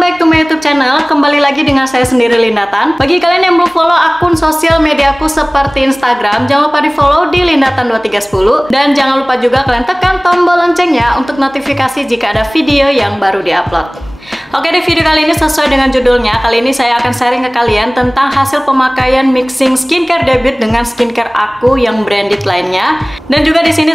welcome back to my YouTube channel. Kembali lagi dengan saya sendiri Lindatan. Bagi kalian yang belum follow akun sosial media aku seperti Instagram, jangan lupa di follow di Lindatan2310 dan jangan lupa juga kalian tekan tombol loncengnya untuk notifikasi jika ada video yang baru diupload. Oke di video kali ini sesuai dengan judulnya, kali ini saya akan sharing ke kalian tentang hasil pemakaian mixing skincare debut dengan skincare aku yang branded lainnya. Dan juga di sini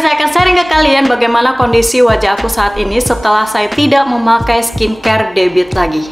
saya akan sharing ke kalian bagaimana kondisi wajah aku saat ini setelah saya tidak memakai skincare debut lagi.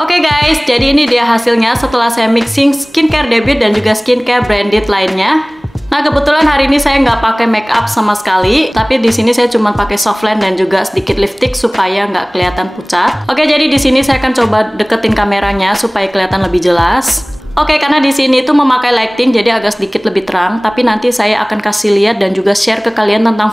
Oke okay guys, jadi ini dia hasilnya setelah saya mixing skincare debut dan juga skincare branded lainnya. Nah kebetulan hari ini saya nggak pakai make up sama sekali, tapi di sini saya cuma pakai soft lens dan juga sedikit lipstick supaya nggak kelihatan pucat. Oke, jadi di sini saya akan coba deketin kameranya supaya kelihatan lebih jelas. Oke, karena di sini itu memakai lighting jadi agak sedikit lebih terang, tapi nanti saya akan kasih lihat dan juga share ke kalian tentang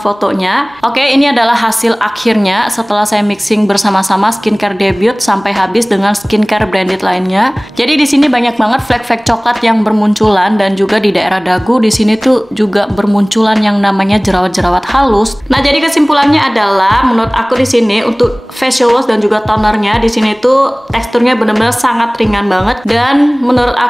fotonya. Oke, ini adalah hasil akhirnya setelah saya mixing bersama-sama skincare debut sampai habis dengan skincare branded lainnya. Jadi di sini banyak banget flek-flek coklat yang bermunculan dan juga di daerah dagu di sini tuh juga bermunculan yang namanya jerawat-jerawat halus. Nah, jadi kesimpulannya adalah menurut aku di sini untuk facial wash dan juga tonernya di sini tuh teksturnya benar-benar sangat ringan banget dan menurut aku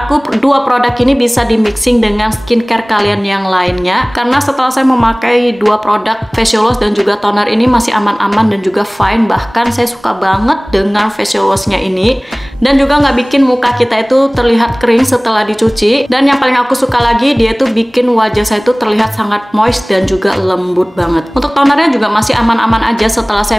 aku dua produk ini bisa di mixing dengan skincare kalian yang lainnya. Karena setelah saya memakai dua produk facial wash dan juga toner ini masih aman-aman dan juga fine. Bahkan saya suka banget dengan facial washnya ini dan juga nggak bikin muka kita itu terlihat kering setelah dicuci. Dan yang paling aku suka lagi dia tuh bikin wajah saya itu terlihat sangat moist dan juga lembut banget. Untuk tonernya juga masih aman-aman aja setelah saya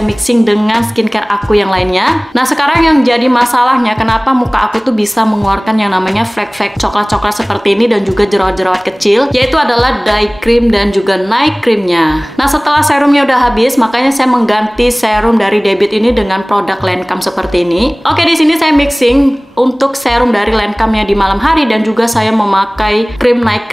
mixing dengan skincare aku yang lainnya. Nah sekarang yang jadi masalahnya kenapa muka aku tuh bisa mengeluarkan yang namanya flek-flek coklat-coklat seperti ini dan juga jerawat-jerawat kecil yaitu adalah dye cream dan juga night creamnya. Nah setelah serumnya udah habis makanya saya mengganti serum dari Debit ini dengan produk Lancome seperti ini. Oke di sini saya mix mixing untuk serum dari Lancome-nya di malam hari dan juga saya memakai krim night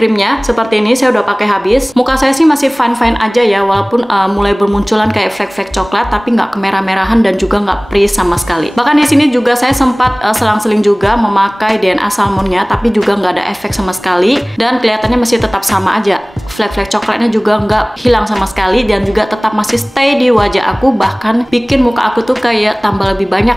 creamnya. Seperti ini saya udah pakai habis. Muka saya sih masih fine-fine aja ya walaupun uh, mulai bermunculan kayak flek-flek coklat tapi nggak kemerah-merahan dan juga nggak perih sama sekali. Bahkan di sini juga saya sempat uh, selang-seling juga memakai DNA salmonnya tapi juga nggak ada efek sama sekali. Dan kelihatannya masih tetap sama aja flek-flek coklatnya juga nggak hilang sama sekali dan juga tetap masih stay di wajah aku bahkan bikin muka aku tuh kayak tambah lebih banyak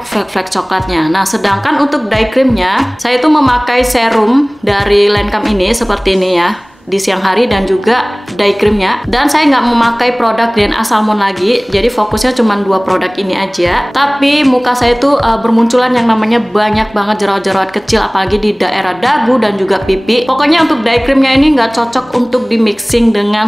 flek-flek coklatnya. Nah sedangkan untuk dye creamnya saya tuh memakai serum dari Lancome ini seperti ini ya di siang hari dan juga dye creamnya. Dan saya nggak memakai produk DNA Salmon lagi jadi fokusnya cuma dua produk ini aja. Tapi muka saya tuh uh, bermunculan yang namanya banyak banget jerawat-jerawat kecil apalagi di daerah dagu dan juga pipi. Pokoknya untuk dye creamnya ini nggak cocok untuk di mixing dengan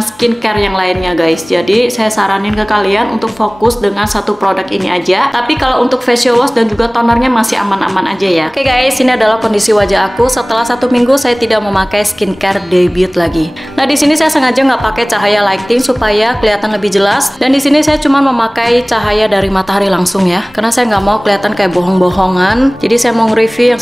skincare yang lainnya guys. Jadi saya saranin ke kalian untuk fokus dengan satu produk ini aja. Tapi kalau untuk facial wash dan juga tonernya masih aman-aman aja ya. Oke okay guys ini adalah kondisi wajah aku. Setelah satu minggu saya tidak memakai skincare debut lagi. Nah di sini saya sengaja nggak pakai cahaya lighting supaya kelihatan lebih jelas. Dan di sini saya cuma memakai cahaya dari matahari langsung ya, karena saya nggak mau kelihatan kayak bohong-bohongan. Jadi saya mau nge-review yang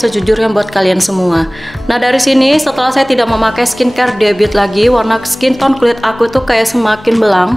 sejujurnya buat kalian semua. Nah dari sini setelah saya tidak memakai skincare debut lagi, warna skin tone kulit aku tuh kayak semakin belang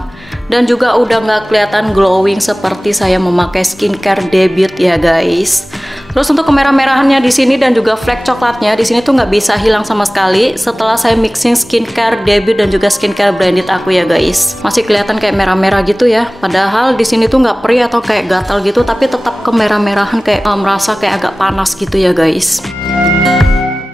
dan juga udah nggak kelihatan glowing seperti saya memakai skincare debut ya guys. Terus untuk kemerah-merahannya di sini dan juga flek coklatnya di sini tuh nggak bisa hilang sama sekali setelah saya mixing skincare debut dan juga skincare branded aku ya guys. Masih kelihatan kayak merah-merah gitu ya. Padahal di sini tuh nggak perih atau kayak gatal gitu tapi tetap kemerah-merahan kayak um, merasa kayak agak panas gitu ya guys.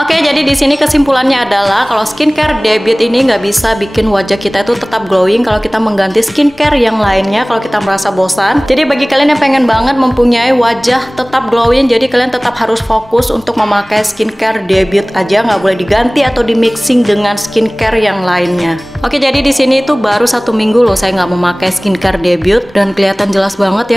Oke, jadi di sini kesimpulannya adalah kalau skincare debut ini nggak bisa bikin wajah kita itu tetap glowing kalau kita mengganti skincare yang lainnya kalau kita merasa bosan. Jadi bagi kalian yang pengen banget mempunyai wajah tetap glowing, jadi kalian tetap harus fokus untuk memakai skincare debut aja, nggak boleh diganti atau di mixing dengan skincare yang lainnya. Oke, jadi di sini itu baru satu minggu loh saya nggak memakai skincare debut dan kelihatan jelas banget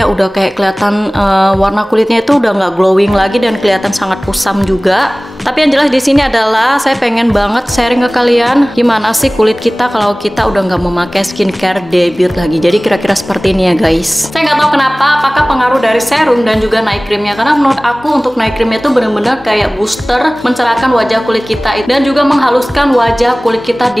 ya, udah kayak kelihatan uh, warna kulitnya itu udah nggak glowing lagi dan kelihatan sangat kusam juga. Tapi yang jelas di sini adalah saya pengen banget sharing ke kalian gimana sih kulit kita kalau kita udah nggak memakai skincare debut lagi. Jadi kira-kira seperti ini ya guys. Saya nggak tahu kenapa, apakah pengaruh dari serum dan juga night creamnya. Karena menurut aku untuk night creamnya itu bener-bener kayak booster mencerahkan wajah kulit kita dan juga menghaluskan wajah kulit kita di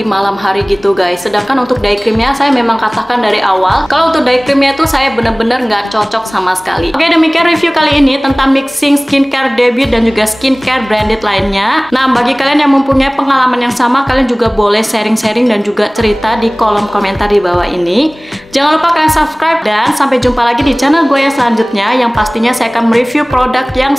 malam hari gitu guys. Sedangkan untuk dye creamnya saya memang katakan dari awal kalau untuk dye creamnya itu saya bener-bener nggak cocok sama sekali. Oke demikian review kali ini tentang mixing skincare debut dan juga skincare branded lain lainnya. Nah, bagi kalian yang mempunyai pengalaman yang sama, kalian juga boleh sharing-sharing dan juga cerita di kolom komentar di bawah ini. Jangan lupa kalian subscribe dan sampai jumpa lagi di channel gue yang selanjutnya yang pastinya saya akan mereview produk yang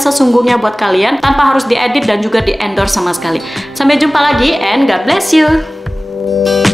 sesungguhnya buat kalian tanpa harus diedit dan juga di endorse sama sekali. Sampai jumpa lagi and God bless you.